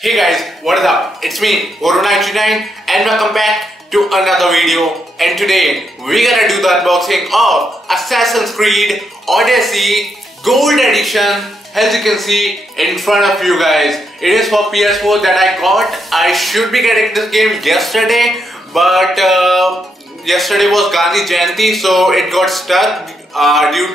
Hey guys, what is up? It's me, Poru99 and welcome back to another video and today we're gonna do the unboxing of Assassin's Creed Odyssey Gold Edition as you can see in front of you guys. It is for PS4 that I got. I should be getting this game yesterday but uh, yesterday was Gandhi Jayanti so it got stuck uh, due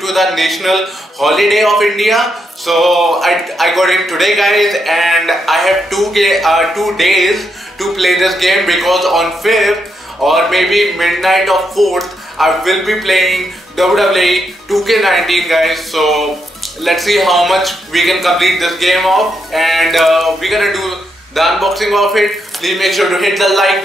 to the national holiday of India. So I, I got it today guys and I have two, uh, two days to play this game because on 5th or maybe midnight of 4th I will be playing WWE 2K19 guys. So let's see how much we can complete this game off and uh, we're gonna do the unboxing of it. Please make sure to hit the like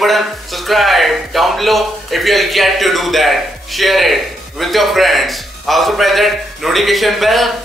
button subscribe down below if you are yet to do that. Share it with your friends also press that notification bell.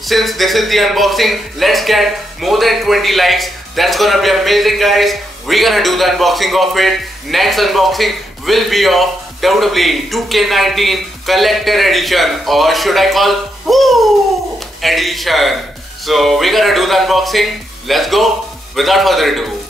Since this is the unboxing let's get more than 20 likes. That's gonna be amazing guys. We're gonna do the unboxing of it. Next unboxing will be of WWE 2K19 collector edition or should I call woo edition. So we're gonna do the unboxing. Let's go. Without further ado.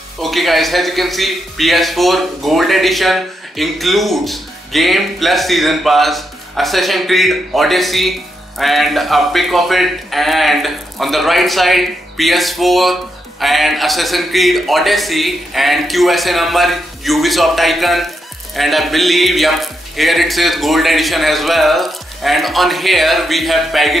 Okay guys as you can see PS4 gold edition includes game plus season pass Assassin's Creed Odyssey and a pic of it. And on the right side PS4 and Assassin's Creed Odyssey and QSA number Ubisoft icon and I believe yeah here it says gold edition as well. And on here we have PEGI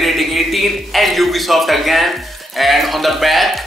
rating 18 and Ubisoft again. And on the back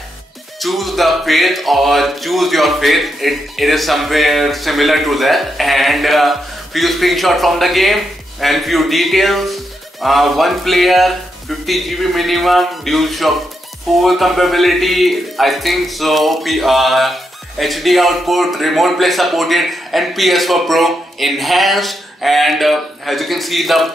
choose the faith or choose your faith. It, it is somewhere similar to that. And uh, few screenshot from the game and few details uh, one player 50 GB minimum DualShock 4 compatibility I think so P uh, HD output remote play supported and PS4 Pro enhanced. And uh, as you can see the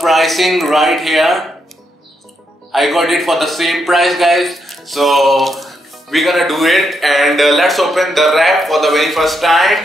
pricing right here. I got it for the same price guys. So we're gonna do it. And uh, let's open the wrap for the very first time.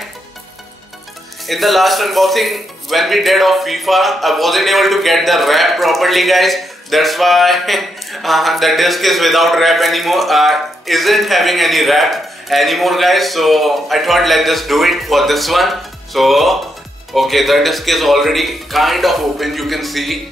In the last unboxing when we did of FIFA, I wasn't able to get the wrap properly guys. That's why uh, the disc is without wrap anymore, uh, isn't having any wrap anymore guys. So I thought let us just do it for this one. So, okay, the disc is already kind of open, you can see.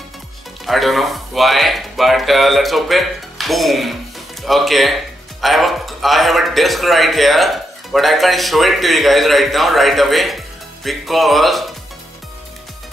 I don't know why, but uh, let's open. Boom. Okay, I have a I have a disc right here, but I can't show it to you guys right now, right away, because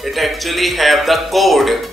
it actually have the code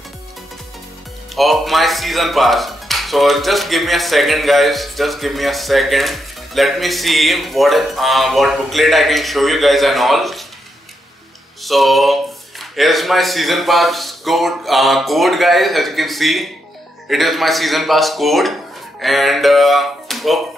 of my season pass. So just give me a second guys. Just give me a second. Let me see what uh, what booklet I can show you guys and all. So here's my season pass code uh, code guys. As you can see it is my season pass code. And uh, oh,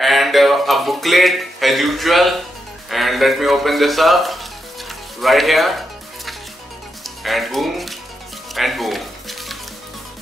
and uh, a booklet as usual. And let me open this up right here and boom and boom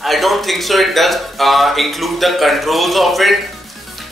I don't think so. It does uh, include the controls of it.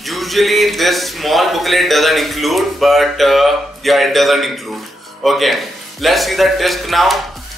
Usually this small booklet doesn't include but uh, yeah it doesn't include. Okay. Let's see the disc now.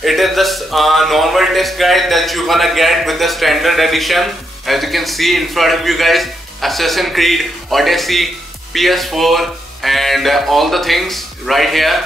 It is the uh, normal disc guys that you're gonna get with the standard edition. As you can see in front of you guys Assassin's Creed Odyssey PS4 and uh, all the things right here.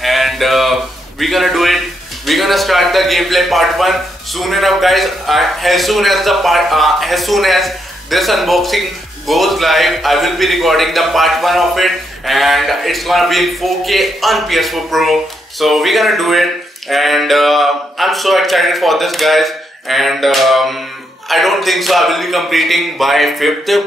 And uh, we're gonna do it. We're gonna start the gameplay part one. Soon enough guys uh, as soon as the part uh, as soon as this unboxing goes live I will be recording the part one of it and it's gonna be in 4k on PS4 Pro. So we're gonna do it and uh, I'm so excited for this guys and um, I don't think so I will be completing by 5th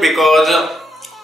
because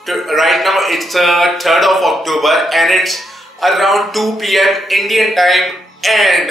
right now it's uh, 3rd of October and it's around 2 p.m. Indian time and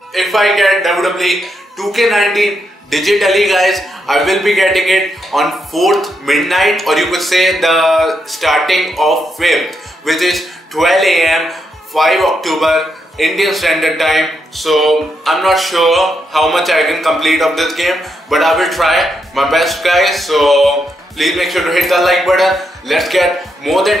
if I get WWE 2K19 digitally guys I will be getting it on 4th midnight or you could say the starting of 5th which is 12 a.m. 5 October Indian Standard Time. So I'm not sure how much I can complete of this game but I will try my best guys. So please make sure to hit the like button. Let's get more than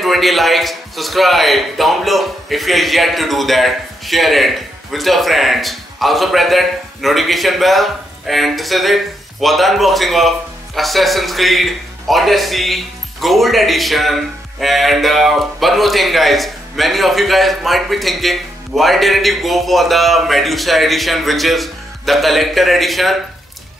20 likes. Subscribe down below if you are yet to do that. Share it with your friends also press that notification bell and this is it for the unboxing of Assassin's Creed Odyssey Gold Edition And uh, one more thing, guys. Many of you guys might be thinking, why didn't you go for the Medusa edition, which is the collector edition?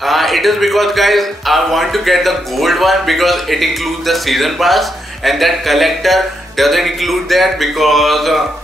Uh, it is because, guys, I want to get the gold one because it includes the season pass, and that collector doesn't include that because uh,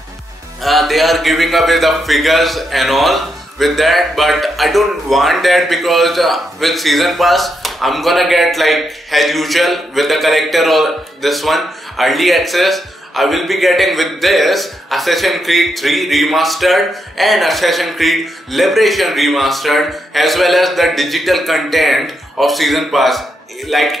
uh, they are giving away the figures and all with that but I don't want that because uh, with season pass I'm gonna get like as usual with the collector or this one early access. I will be getting with this Assassin's Creed 3 Remastered and Assassin's Creed Liberation Remastered as well as the digital content of Season Pass. Like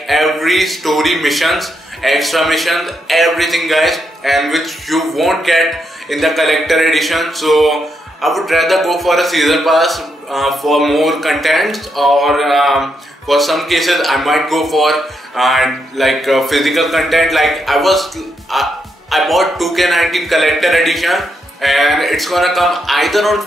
every story missions, extra missions, everything guys and which you won't get in the collector edition. So I would rather go for a season pass uh, for more content or um, for some cases I might go for uh, like uh, physical content. Like I was uh, I bought 2K19 collector edition and it's gonna come either on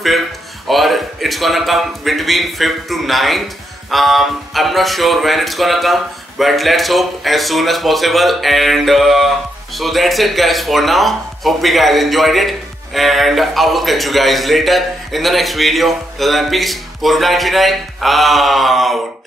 5th or it's gonna come between 5th to 9th um, I'm not sure when it's gonna come but let's hope as soon as possible and uh, so that's it guys for now hope you guys enjoyed it and I will catch you guys later in the next video. Till then, peace. 499. Uh,